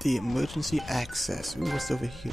the emergency access. Ooh, what's over here?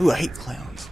Ooh, I hate clowns.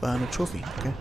Found a trophy. Okay.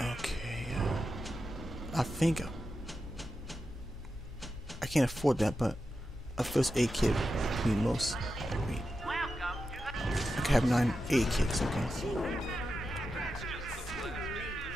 Okay. Uh, I think I can't afford that, but a first aid kit would be most. Welcome I have nine aid kits. Okay.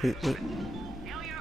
Wait, wait. Feel your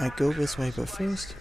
I go this way, but first.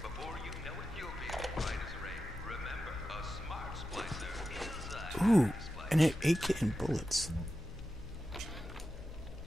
Ooh, and it kit and bullets.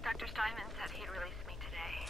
Dr. Steinman said he'd release me today.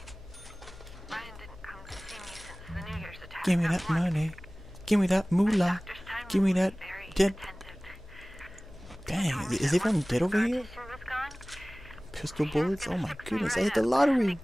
Ryan didn't come to see me since the New Year's attack. Give me that money. Give me that moolah. Give me that dead. Dang, is everyone dead over here? Tissue was gone. Pistol bullets? Oh my goodness, I hit the lottery.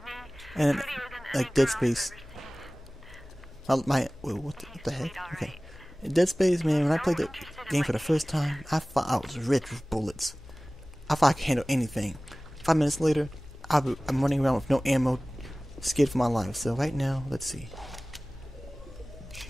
And like Dead Space. My, my wait, what the, what the heck? Okay, in Dead Space, man. When I played the game for the first time, I thought I was rich with bullets. I thought I could handle anything. Five minutes later, be, I'm running around with no ammo, scared for my life. So right now, let's see.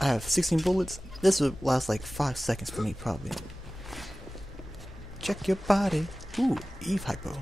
I have 16 bullets. This would last like five seconds for me, probably. Check your body. Ooh, Eve hypo.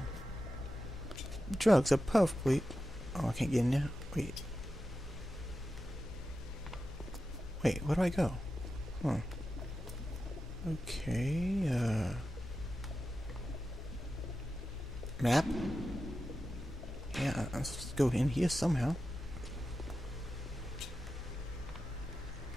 Drugs are perfectly. Oh, I can't get in there. Wait. Wait, where do I go? Huh. Okay, uh. Map? Yeah, supposed to go in here somehow.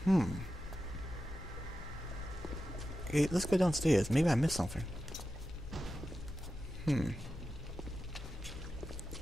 Hmm. Okay, let's go downstairs. Maybe I missed something. Hmm.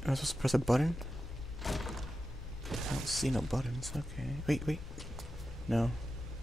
Am I supposed to press a button? I don't see no buttons. Okay. Wait, wait. No.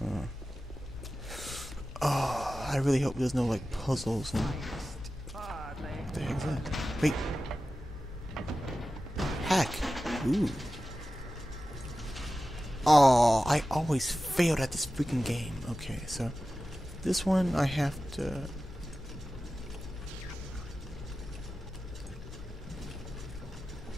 Uh. Oh, I really hope there's no like puzzles and. What the heck is that? Wait. Hack. Ooh. Oh, I always failed at this freaking game. Okay, so this one I have to.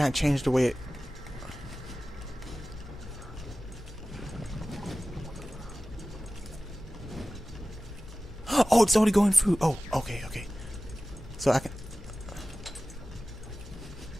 Of change the way it. Oh, it's already going through. Oh, okay, okay. So I can.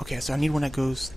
Okay, so I need one that goes.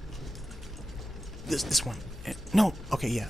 This this one. Eh, No. Okay, yeah.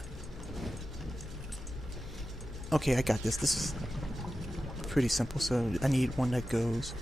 Okay, I got this. This is pretty simple. So I need one that goes.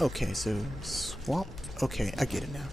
Okay, so swap. Okay, I get it now.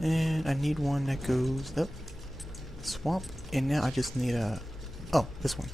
And I need one that goes up. Swap. And now I just need a. Oh, this one.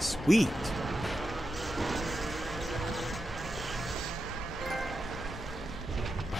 Sweet.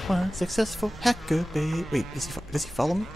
One successful hacker, babe. Wait, does he does he follow me?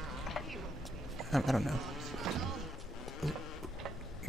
I, I don't know.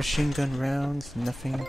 Machine gun rounds, nothing.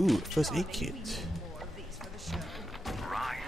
Ooh, first aid kit.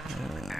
Uh,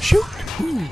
Shoot! Ooh.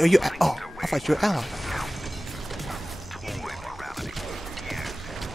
Are you... Oh, I thought you were ally.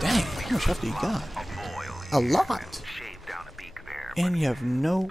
Dang, how much health do you got? A lot! And you have no...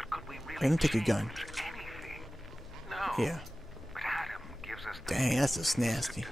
Let me take your gun. Yeah. Dang, that's just nasty.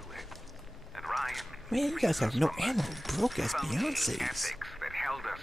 Man, you guys have no ammo. Broke as Beyonce's.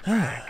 Ah.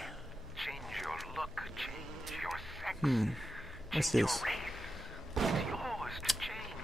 Hmm. What's this?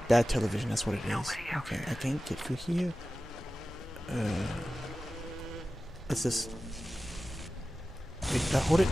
Bad television, that's what it is. Okay, I can't get through here. Uh. What's this? Wait, did I hold it?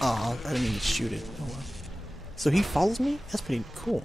Oh, I didn't mean to shoot it. Oh well. So he follows me? That's pretty cool.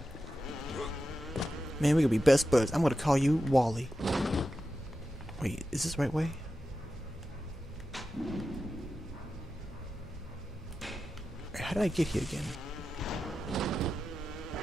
Man, we could be best buds. I'm gonna call you Wall-E. Wait, is this the right way? How did I get here again?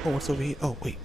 Oh, what's over here? Oh, wait.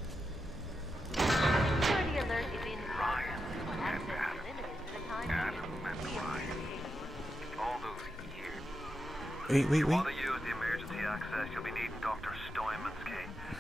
Wait, wait, wait. Want use the emergency access, you'll be needing Dr. Steinman's key.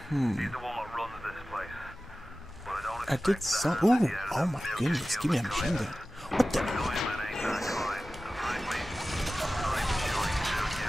Hmm. He's the one that runs this place. But I don't I did some. Ooh, oh my goodness! Give me a machine gun. What the? Steinman ain't that kind, and frankly, I'm sure he suit you.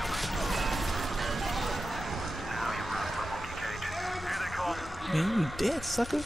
Now you run the monkey cage. Here they come. Man, you dead, sucker.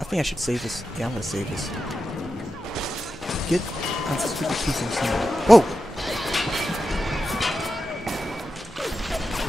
I think I should save this. Yeah, I'm gonna save this. Get on some stupid piece of sand. Whoa!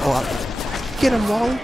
Oh, I, get him, Wall-E.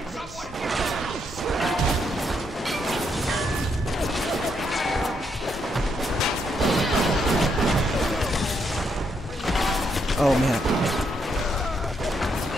Oh man,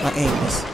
my aim is.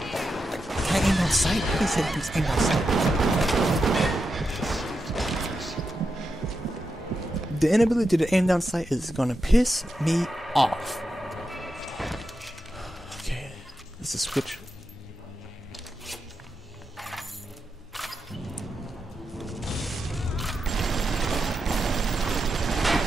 Can I aim on sight? Please hit please aim on sight. The inability to aim down sight is gonna piss me off. Okay, this is switch.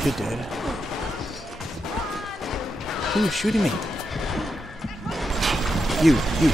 You're dead. Who's shooting me? You, you.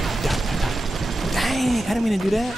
Dang, I didn't mean to do that.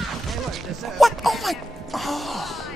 What? Oh my. Oh.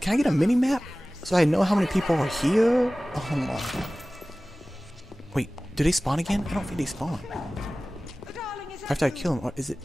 Can I get a mini map so I know how many people are here? Oh my. Wait, do they spawn again? I don't think they spawn. After I kill them, or is it?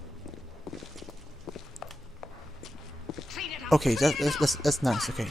Okay, that, that's, that's that's nice. Okay,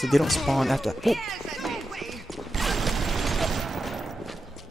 so they don't spawn after. Oh.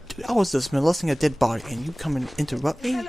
Dude, I was just molesting a dead body, and you come and interrupt me?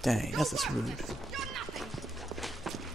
Dang, that's just rude.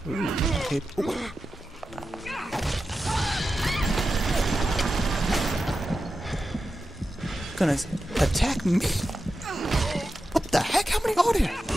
Ooh, okay. Gonna attack me? What the heck? How many are there?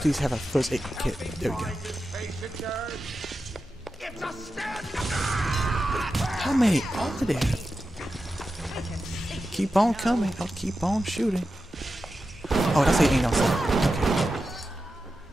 Please have a first aid kit. There we go. How many are there? Keep on coming. I'll keep on shooting. Oh, that's it ain't outside. Okay.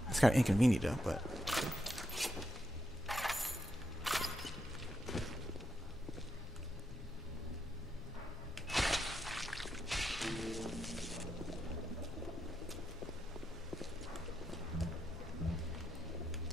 It's kind of inconvenient though, but.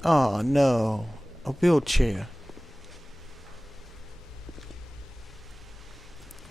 Oh no, a wheelchair.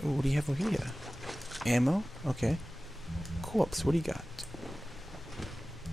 Ooh, what do you have over here? Ammo? Okay. Corpse, what do you got?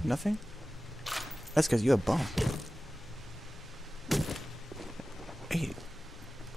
Nothing? That's because you're a bum. Hey.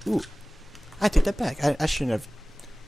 Ooh. I take that back. I, I shouldn't have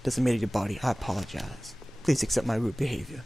decimated your body. I apologize. Please accept my rude behavior.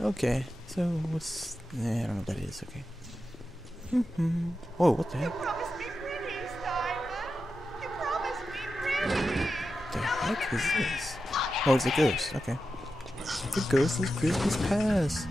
Okay, so what's... Nah, I don't know what that is. Okay. Mm-hmm. Whoa, what the heck? promised me pretty, Simon. You promised me pretty. the heck is this? Oh, it's a ghost. Okay. The ghost is Christmas past.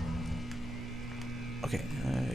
Okay. Uh,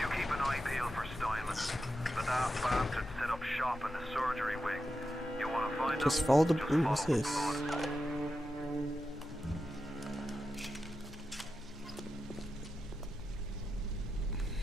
You keep an eye peeled for Steinman. The daft bastard set up shop in the surgery wing. You want to find just him? follow the. Just Ooh, what's follow this?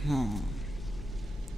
The blood.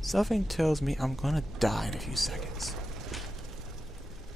Something tells me I'm gonna die in a few seconds.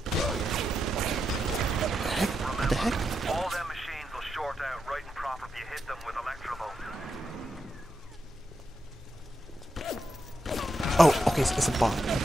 The heck? What the heck? All them machines will short out right and proper if you hit them with Electro Bolt. Oh, okay, so it's a bot. Okay.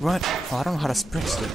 Run. Oh, I don't know how to sprint still.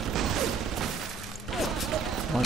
One.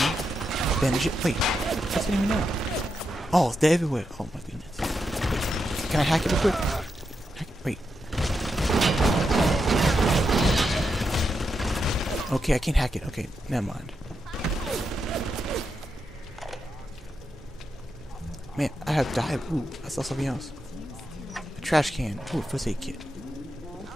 Bandage it. Wait. What's hitting me now? Oh, they're everywhere. Oh my. Can I hack it real quick? Wait. Okay, I can't hack it. Okay, never mind. Man, I have died. Ooh, I saw something else. A trash can. Ooh, first aid kit.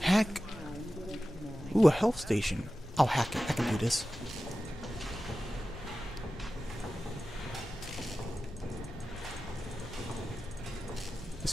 Hack. Ooh, a health station. I'll hack it. I can do this.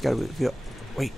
Gotta reveal. Wait.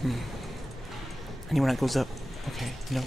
Hmm. Anyone that goes up? Okay, no.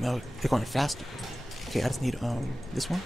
no, they're going faster. Okay, I just need um this one.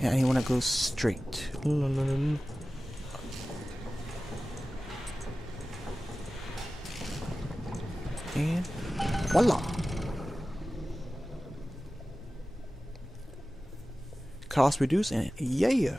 Yeah, I want to go straight. And voila! Cost reduced and yeah!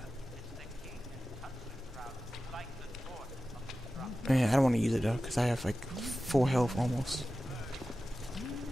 Man, I don't want to use it though, because I have like full health almost.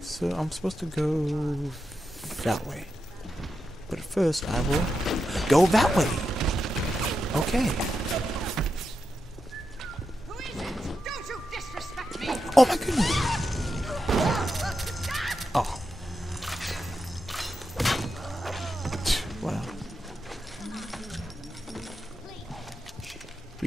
So I'm supposed to go that way. But first I will go that way. Okay. Who is it? Don't you disrespect me! Oh my goodness.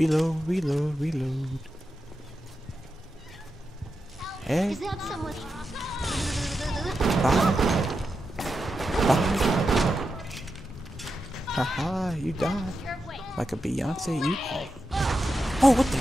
Reload, reload, reload. Hey, Is that someone? bye. Bye. Haha, you died. Like a Beyonce, you. Oh, what the?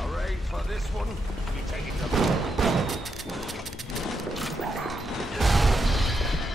Alright, for this one, you take it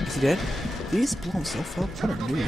Is he dead? Just blow himself up? What a noob.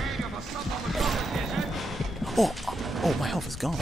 Oh, oh, my health is gone.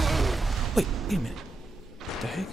Wait, wait a minute. What the heck?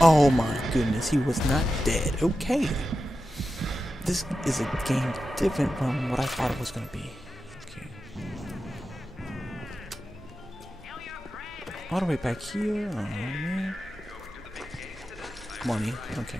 Oh my goodness, he was not dead. Okay. This is a game different from what I thought it was going to be. Okay. All the way back here. Oh. Money. Okay.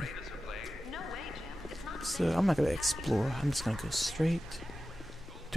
So I'm not gonna explore. I'm just gonna go straight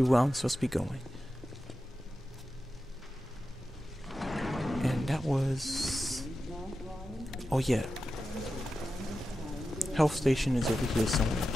to where I'm supposed to be going. And that was. Oh yeah. Health station is over here somewhere.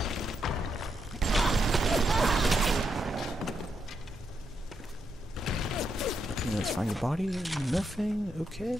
Let's find your body. Nothing. Okay.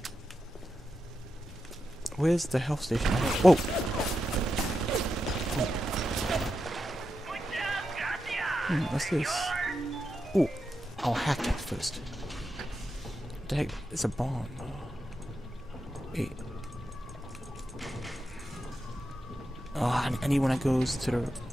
Where's the health station? Whoa. Hmm, what's this? Ooh, I'll hack it first. What the heck? It's a bomb. Wait. Oh, I I that goes to the.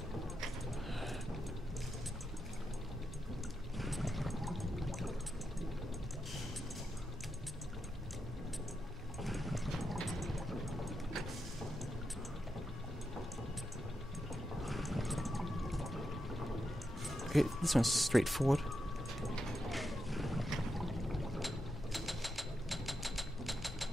Okay, this one's straightforward.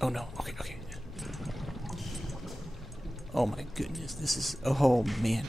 Oh no, okay, okay. Oh my goodness, this is. Oh man.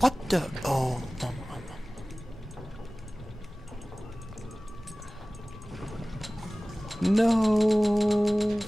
What the. Oh, um, um, um. No.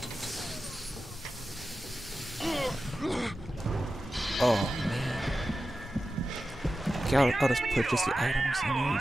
Okay, I'll, I'll just purchase the items I need.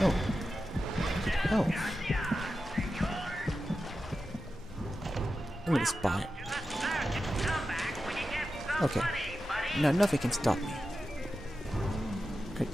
Oh. Good health. Let me just buy it. Okay. No, nothing can stop me. Okay.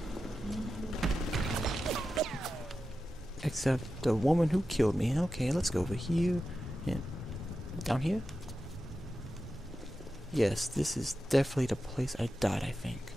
Except the woman who killed me. Okay, let's go over here. And down here? Yes, this is definitely the place I died, I think.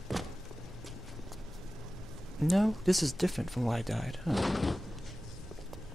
No, this is different from where I died. Huh.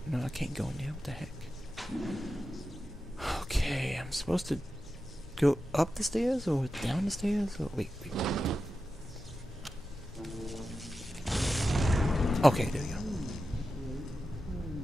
No, I can't go in there. What the heck? Okay, I'm supposed to go up the stairs or down the stairs? Or wait, wait. Okay, there we go.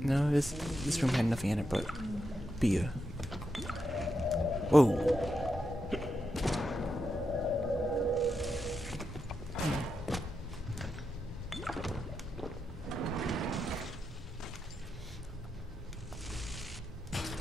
No, this this room had nothing in it but beer. Whoa.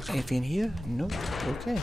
Anything here? Nope. Okay.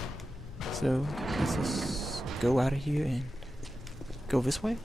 So let's just go out of here and go this way.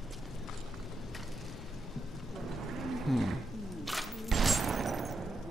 Hmm.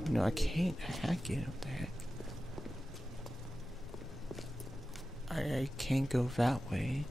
No, I can't hack it. What the heck? I, I can't go that way.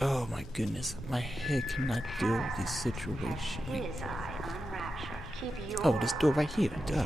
Oh my goodness, my head cannot deal with this situation. Wait. His eye on Rapture. Keep your Oh, this door right here. Duh.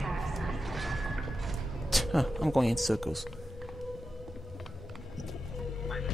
Huh, I'm going in circles.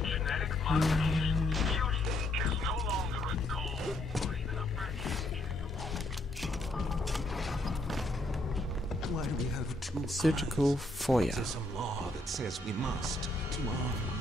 Genetic modification. Beauty is no longer a goal or even a Why do we have two Surgical eyes? foyer. There's some law that says we must. Two legs.